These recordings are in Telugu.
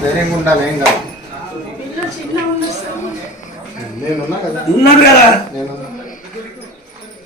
ధైర్యంగా ఉండాలి ఏం కాదు? నేనున్నా కదా? ఉన్నారు కదా నేను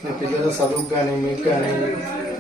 మీ పిల్లల చదువు కానీ మీకు కానీ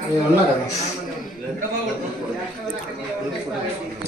నేనున్నా కదా.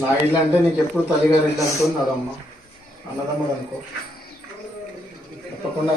నా ఇల్లు అంటే నీకు ఎప్పుడు తల్లిగారి ఇల్లు అంటుంది అన్నదమ్ముడు అనుకో. తప్పకుండా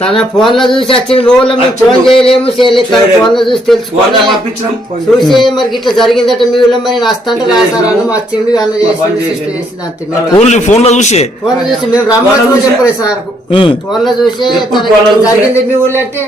తన ఫోన్లో చూసి వచ్చిన మేము ఫోన్ చేయలేము చేయలేదు తన ఫోన్లో చూసి తెలుసుకోవాలి వాళ్ళ చూసి మరి ఇట్లా జరిగిందట మీ ఊళ్ళో మరి వస్తుంటే రాసారని అన్న చేసింది అంతే. ఓన్లీ ఫోన్లో చూసే? ఫోన్లో చూసి మేము రమ్మని చెప్పలేదు సార్. ఫోన్లో చూసి? జరిగింది మీ ఊళ్ళో అంటే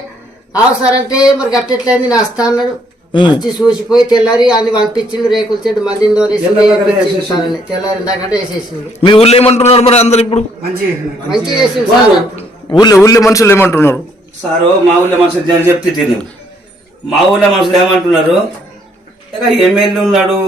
అవు సార్ అంటే మరి గట్టెట్లయింది నేను వస్తా అన్నాడు. వచ్చి చూసిపోయి తెల్లారి అన్ని పంపించిండు రేకుల చెట్టు మందిని. తెల్లారి ఇందాకంటే వేసేసిండు. మీ ఊళ్ళో ఏమంటున్నారు మరి అందరు ఇప్పుడు? మంచిగా చేసిండు. సార్. ఊళ్ళో ఊళ్ళో మనుషులు ఏమంటున్నారు? సారు మా ఊళ్ళో మనుషులు జనం చెప్తే నేను మా ఊళ్ళో మనుషులు ఏమంటున్నారు? ఇక ఎమ్మెల్యే ఉన్నాడు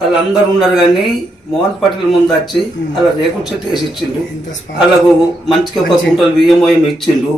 వాళ్ళందరూ ఉన్నారు కానీ మోహన్ పటేల్ ముందు వచ్చి అలా రేకుల చెట్టు వేసి ఇచ్చిండు. వాళ్ళకు మంచిగా ఒక కుంటలు బియ్యం ఏమి ఇచ్చిండు.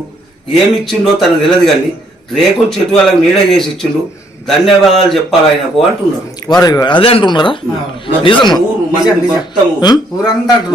ఏమి ఇచ్చిండో తనకు తెలియదు కానీ రేకుల చెట్టు వాళ్ళకి నీడ చేసి ఇచ్చిండు. ధన్యవాదాలు చెప్పాలి ఆయనకు అంటున్నారు. వారు అదే అంటున్నారా?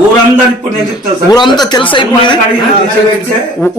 ఊరందరూ ఇప్పుడు నేను చెప్తాను సార్. ఊరంతా తెలుసా ఇప్పుడు?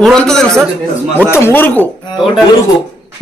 ఊరంతా తెలుసా? మొత్తం ఊరుకు. ఊరుకు.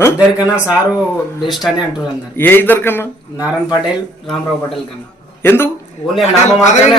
ఇద్దరికన్నా సారు బెస్ట్ అని అంటారు అందరు. ఏ ఇద్దరు కన్నా నారాయణ పటేల్ రామారావు పటేల్ కన్నా. ఎందుకు? ఓన్లీ నామ మాత్రమే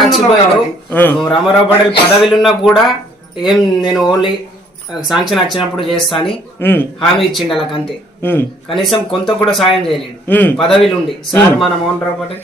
రామారావు పటేల్ పదవిలున్నా కూడా ఏం నేను ఓన్లీ శాంక్షన్ వచ్చినప్పుడు చేస్తా అని హామీ ఇచ్చిండు వాళ్ళకి అంతే. కనీసం కొంత కూడా సాయం చేయలేడు. ఉమ్. పదవిలుండి. సార్ మన మోహన్ రావు పటేల్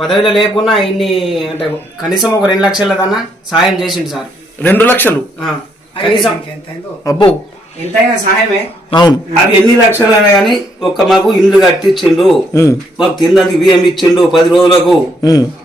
పదవిలో లేకున్నా ఇన్ని అంటే కనీసం ఒక రెండు లక్షల కన్నా సాయం చేసిండు సార్. రెండు లక్షలు? ఆ, కనీసం అబ్బో. ఎంతైనా సాయమే. అవును. అవి ఎన్ని లక్షలైనా కానీ ఒక్క మాకు ఇల్లు కట్టించిండు. మాకు తిన్నది బియ్యం ఇచ్చిండు పది రోజులకు.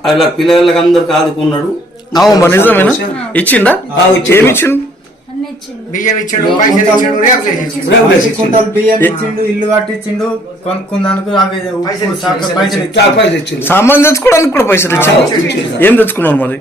అలా పిల్లలకి అందరికి ఆదుకున్నాడు. అవును మరి నిజమేనా? ఇచ్చిండా? ఆ, ఇచ్చిండు. ఏమి ఇచ్చిండు బియ్యం ఇచ్చాడు. పైసలు ఇచ్చాడు. కుంటలు బియ్యం ఇచ్చిండు ఇల్లు కట్టించిండు కొనుక్కుందానికి అవి పైసలు ఇచ్చిండు. సామాన్ తెచ్చుకోవడానికి కూడా పైసలు ఇచ్చారు ఏం తెచ్చుకున్నారు మరి?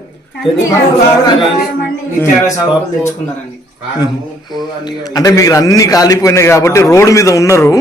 అంటే మీరు అన్ని కాలిపోయినాయి కాబట్టి రోడ్డు మీద ఉన్నారు.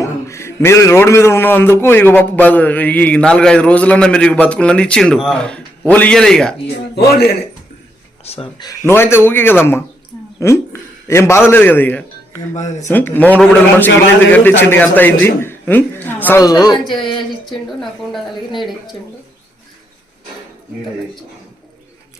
మీరు ఈ రోడ్డు మీద ఉన్నందుకు ఇక ఈ నాలుగైదు రోజులన్నా మీరు ఇక బతుకులని ఇచ్చిండు. ఓళ్ళు ఇయ్యలే ఇక. ఓ లేలే. సరే. నువ్వైతే ఓకే కదమ్మా? ఏం బాధలేదు కదా ఇక? మోహన్ రూపాయలు మంచిగా ఇల్లు కట్టించిండు ఇక అంతా అయింది.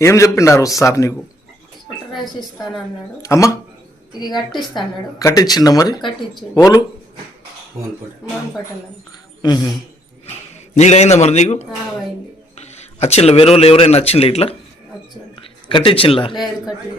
ఏం చెప్పిండారు సార్ నీకు? అమ్మా. ఇది కట్టిస్తా అన్నాడు. కట్టించిండ మరి? ఓలు. నీకైందా మరి నీకు? వచ్చిండ్లా వేరే వాళ్ళు ఎవరైనా వచ్చిండ్లా ఇట్లా? వచ్చిండు కట్టించిండ్లా లేదు కట్టి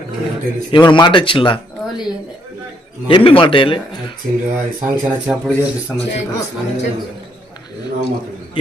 ఏమైనా మాట ఇయ్యలే. ఏమి మాట శాంక్షన్ వచ్చినప్పుడు చేపిస్తామని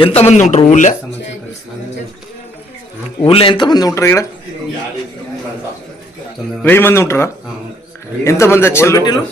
ఎంతమంది ఉంటారు ఊళ్ళో? ఊళ్ళో ఎంతమంది ఉంటారు ఇక్కడ? వెయ్యి మంది ఉంటారా? ఎంతమంది వచ్చారు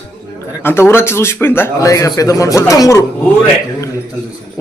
అంత ఊరు వచ్చి చూసిపోయిందా? లేక పెద్ద మనుషులు మొత్తం ఊరు.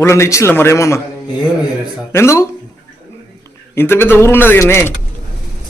ఊళ్ళని ఇచ్చిందా మరి ఏమన్నా? ఎందుకు? ఇంత పెద్ద ఊరు ఉన్నది కానీ.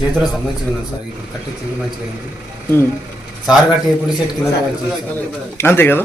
చేతిలో సార్. ఇప్పుడు కట్టించింది మంచిగా అయింది. సార్ కట్టి ఎప్పుడు కింద. అంతే కదా?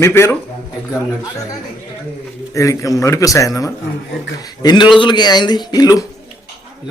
మీ పేరు? ఏడికి నడిపిస్తాయన్న ఎన్ని రోజులకి అయింది ఇల్లు?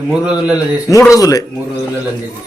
మూడు రోజులలో చేసి మూడు రోజులే? మూడు రోజులలో చేసి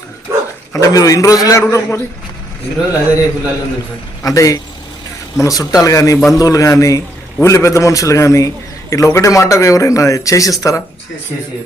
అంటే మీరు ఇన్ని రోజులు ఆడున్నారు మరి? రోజులు అదే సార్. అంటే మన చుట్టాలు కానీ బంధువులు కానీ ఊళ్ళో పెద్ద మనుషులు కానీ ఇట్లా ఒకటే మాటకు ఎవరైనా చేసిస్తారా? చేసి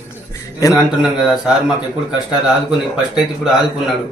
నేను అంటున్నాం కదా సార్ మాకు ఎప్పుడు కష్టాలు ఆదుకుని ఫస్ట్ అయితే ఇప్పుడు ఆదుకున్నాడు.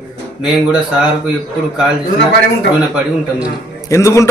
మేము కూడా సార్కు ఎప్పుడు కాల్ రుణపడి ఉంటాం. మేము.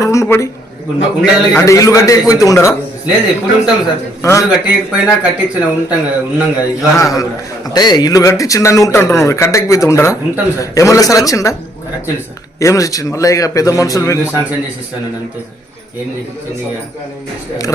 రుణపడి? మాకు ఉండగలిగే అంటే ఇల్లు కట్టేయకపోతే ఉండరా? లేదు ఎప్పుడు ఉంటాం సార్. ఇల్లు కట్టేయకపోయినా కట్టించిన ఉంటాం కదా ఉన్నాం కదా అంటే ఇల్లు కట్టించిండని ఉంటుంటున్నారు కట్టకపోతే ఉండరా? ఉంటాం సార్. ఏమన్నా సార్ వచ్చిండా? సార్. ఏం ఇచ్చింది మళ్ళీ ఇక పెద్ద మనుషులు మీకు శాంక్షన్ చేసి ఇస్తాను అంతే సార్. ఏం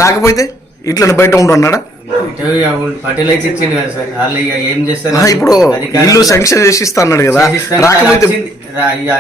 రాకపోతే? ఇట్లా బయట ఉండన్నాడా అంటే ఇక పటేల్ అయితే ఇచ్చింది కదా సార్. వాళ్ళు ఇక ఏం చేస్తారు? ఆ, ఇప్పుడు ఇల్లు శాంక్షన్ చేసి ఇస్తా అన్నాడు కదా. రాకపోతే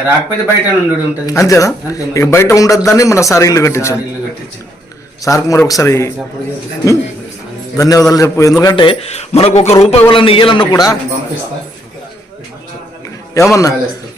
రాకపోతే బయట ఉండు ఉంటుంది. అంతేనా. ఇక బయట ఉండొద్దని మన సార్ ఇల్లు సార్ కట్టించాం ఇల్లు సార్కి మరి ఒకసారి? ధన్యవాదాలు చెప్పు. ఎందుకంటే మనకు ఒక రూపాయి వాళ్ళని ఇయ్యాలన్నా కూడా ఏమన్నా?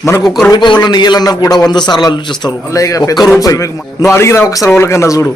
మనకు ఒక్క రూపాయి వాళ్ళని ఇయ్యాలన్నా కూడా వంద సార్లు ఆలోచిస్తారు. ఒక్క రూపాయి. నువ్వు అడిగిరా ఒకసారి వాళ్ళకన్నా చూడు.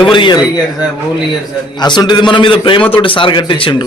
ఎవరు ఇయ్యరు? సార్ అసంటిది మన మీద ప్రేమతోటి సార్ కట్టించిండు.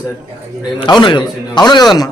అవునా కదా? అవునా కదన్న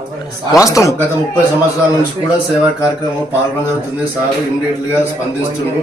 వాస్తవం. గత ముప్పై సంవత్సరాల నుంచి కూడా సేవా కార్యక్రమం పాల్గొనడం జరుగుతుంది. సార్ ఇమ్మీడియట్గా స్పందిస్తుండ్రు.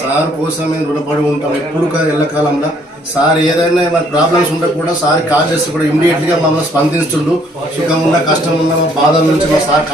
సార్ కోసం మేము రుణపడి ఉంటాం. ఎప్పుడు ఎల్లకాలంలో. సార్ ఏదైనా మన ప్రాబ్లమ్స్ ఉంటే కూడా సార్ కాల్ చేస్తే కూడా ఇమ్మీడియట్గా మమ్మల్ని స్పందిస్తుండ్రు. సుఖం ఉన్న కష్టం ఉన్న మా బాధల నుంచి మా సార్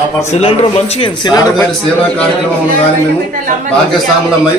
గారి సేవా కార్యక్రమంలో కానీ మేము భాగ్యస్వాములమై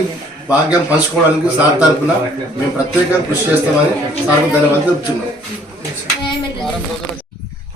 భాగ్యం పంచుకోవడానికి సార్ తరఫున మేము ప్రత్యేకంగా కృషి చేస్తామని సార్ ధన్యవాదాలు చెప్తున్నాం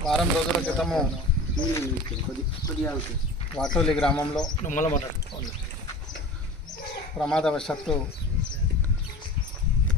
వారం రోజుల క్రితము వాటోలి గ్రామంలో ప్రమాదవశాత్తు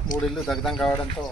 మూడిళ్ళు దగ్ధం కావడంతో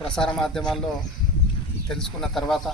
ప్రసార మాధ్యమాల్లో తెలుసుకున్న తర్వాత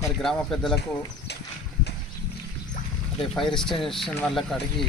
మరి గ్రామ పెద్దలకు అదే ఫైర్ స్టేషన్ వాళ్ళకి అడిగి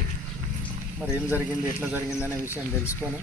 మరి ఏం జరిగింది ఎట్లా జరిగింది అనే విషయం తెలుసుకొని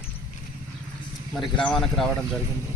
మరి గ్రామానికి రావడం జరిగింది.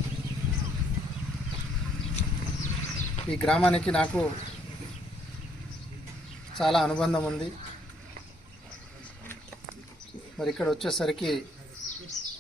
ఈ గ్రామానికి నాకు చాలా అనుబంధం ఉంది. మరి ఇక్కడ వచ్చేసరికి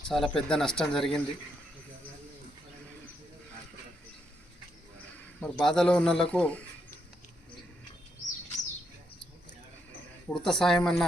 చాలా పెద్ద నష్టం జరిగింది. మరి బాధలో ఉన్న ఉడత సాయం అన్న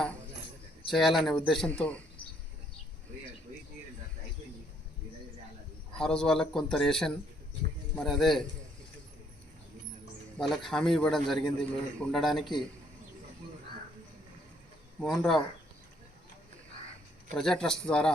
చేయాలనే ఉద్దేశంతో ఆ రోజు వాళ్ళకు కొంత రేషన్ మరి అదే వాళ్ళకు హామీ ఇవ్వడం జరిగింది. మీకు ఉండడానికి మోహన్ రావు ప్రజా ట్రస్ట్ ద్వారా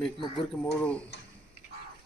మీకు ముగ్గురికి మూడు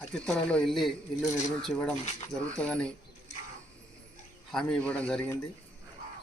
అతి త్వరలో ఇల్లు ఇల్లు నిర్మించి ఇవ్వడం జరుగుతుందని హామీ ఇవ్వడం జరిగింది.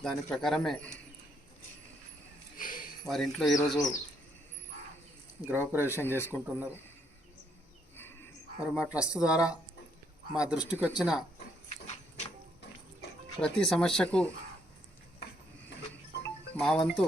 దాని ప్రకారమే వారి ఇంట్లో ఈరోజు గృహప్రవేశం చేసుకుంటున్నారు. మరి మా ట్రస్ట్ ద్వారా మా దృష్టికి వచ్చిన ప్రతి సమస్యకు మా వంతు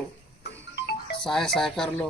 సహాయ సహకారాలు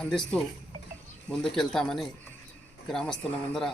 అందిస్తూ ముందుకెళ్తామని గ్రామస్తుల ముందర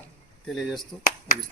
తెలియజేస్తూ ముగిస్తాం